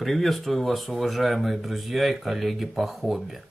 Приветствую вас, уважаемые друзья и коллеги по хобби.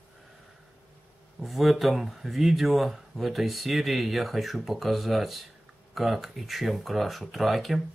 В этом видео, в этой серии я хочу показать, как и чем крашу траки.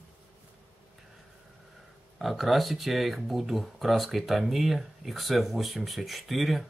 Окрасить я их буду краской Tamiya XF84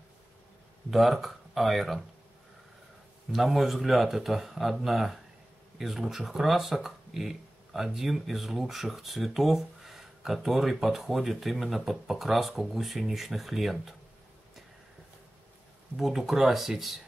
Dark Iron. На мой взгляд, это одна из лучших красок и один из лучших цветов, который подходит именно под покраску гусеничных лент. Буду красить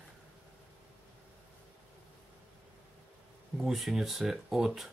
гусеницы от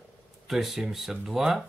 Т-72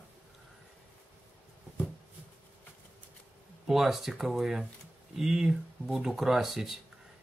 пластиковые и буду красить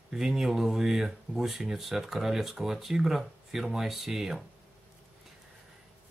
виниловые гусеницы от Королевского Тигра фирмы ICM.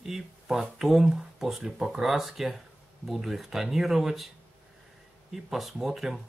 И потом, после покраски, буду их тонировать и посмотрим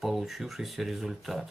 получившийся результат.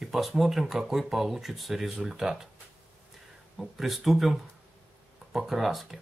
И посмотрим, какой получится результат. Ну, приступим к покраске.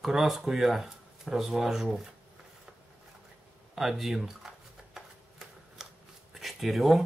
Краску я развожу 1 к 4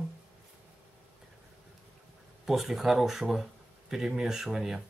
после хорошего перемешивания.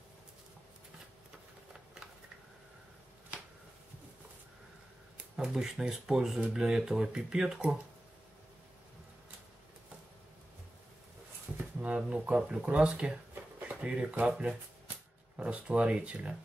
Обычно использую для этого пипетку на одну каплю краски 4 капли растворителя.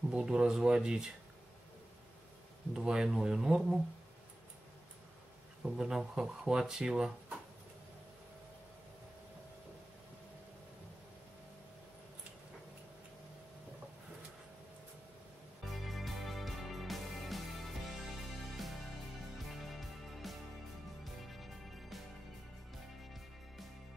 буду разводить двойную норму, bo by nam chłaciła.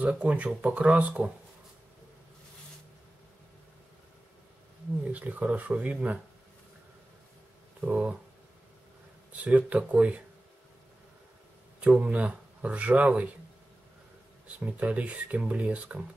Закончил покраску. Ну, если хорошо видно, то цвет такой темно-ржавый с металлическим блеском.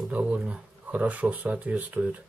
что довольно хорошо соответствует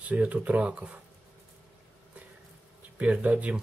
цвету траков. Теперь дадим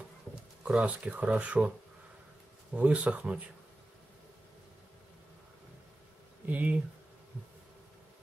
краске хорошо высохнуть. И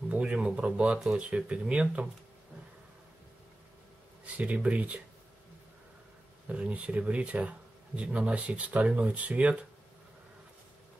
будем обрабатывать ее пигментом, серебрить, даже не серебрить, а наносить стальной цвет,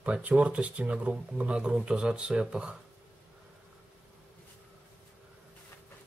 потертости на, гру на грунтозацепах.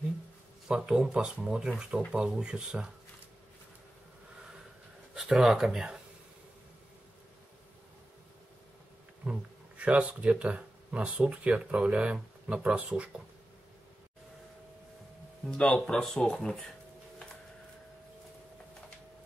И потом посмотрим, что получится с траками. Сейчас где-то на сутки отправляем на просушку. Дал просохнуть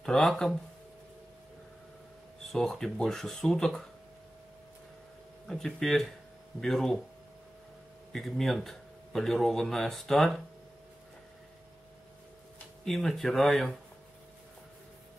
траком. Сохнет больше суток. А теперь беру пигмент полированная сталь и натираю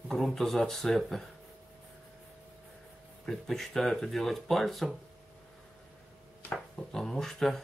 грунтозацепы. Предпочитаю это делать пальцем, потому что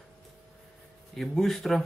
и быстро,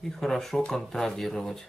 и хорошо контролировать.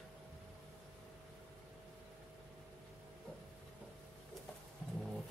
Вот.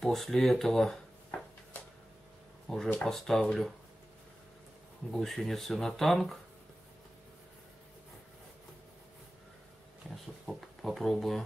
После этого уже поставлю гусеницы на танк. Сейчас вот попробую.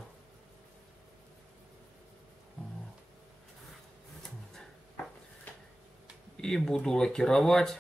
И буду лакировать.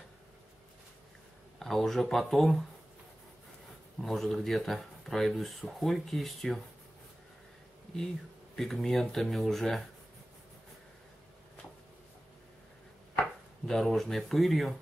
А уже потом, может где-то пройдусь сухой кистью и пигментами уже дорожной пылью.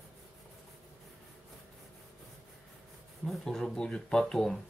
Но это уже будет потом.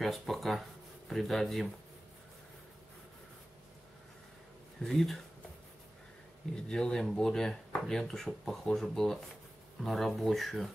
Сейчас пока придадим вид и сделаем более ленту, чтобы похоже было на рабочую.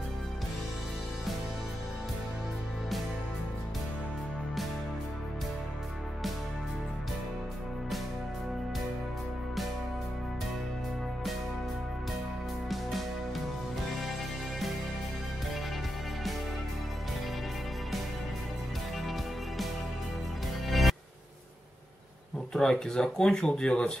Траки закончил делать.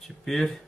Теперь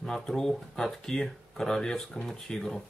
натру катки королевскому тигру.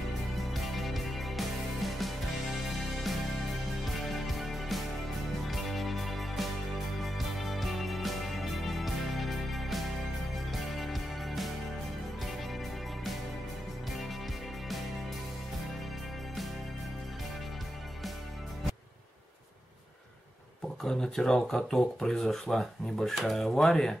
Пока натирал каток, произошла небольшая авария.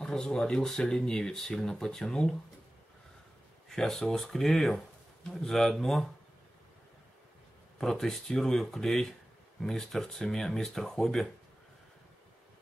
Развалился ленивец, сильно потянул. Сейчас его склею. Заодно протестирую клей мистер, цемент, мистер Хобби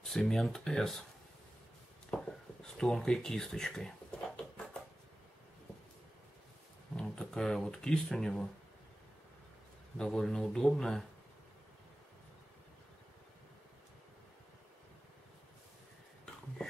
цемент S с тонкой кисточкой. Вот такая вот кисть у него. Довольно удобная.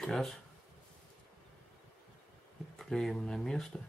Сейчас клеим на место.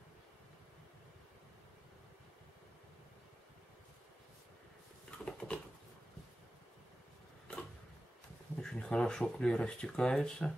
Очень хорошо клей растекается.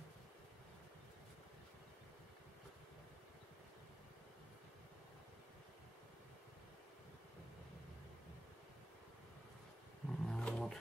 Вот.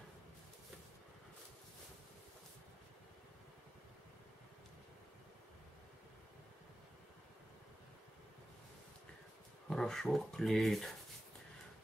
Хорошо клеит.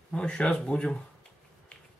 Ну а сейчас будем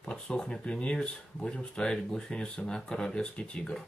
Подсохнет ленивец, будем ставить гусеницы на королевский тигр.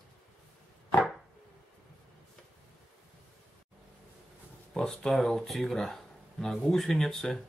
Поставил тигра на гусеницы,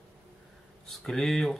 склеил.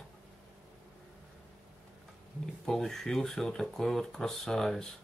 И получился вот такой вот красавец.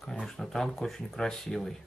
Конечно, танк очень красивый.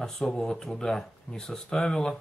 Особого труда не составило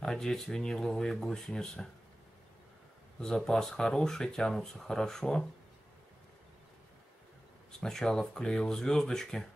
одеть виниловые гусеницы. Запас хороший, тянутся хорошо. Сначала вклеил звездочки,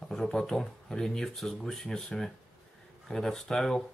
а уже потом ленивцы с гусеницами, когда вставил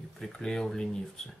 и приклеил ленивцы.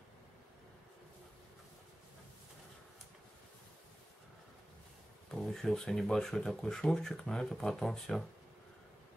Получился небольшой такой шовчик, но это потом все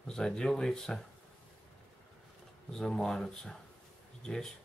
заделается, замажется здесь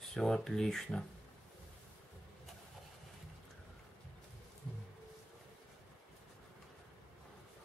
все отлично.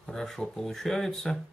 Хорошо получается.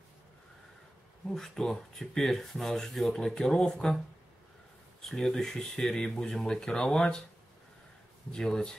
Ну что, теперь нас ждет лакировка. В следующей серии будем лакировать, делать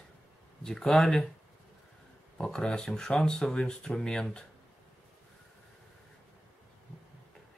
декали, покрасим шансовый инструмент.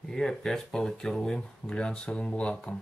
И опять полакируем глянцевым лаком.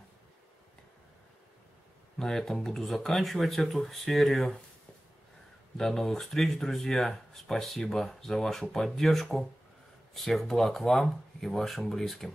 На этом буду заканчивать эту серию. До новых встреч, друзья. Спасибо за вашу поддержку. Всех благ вам и вашим близким.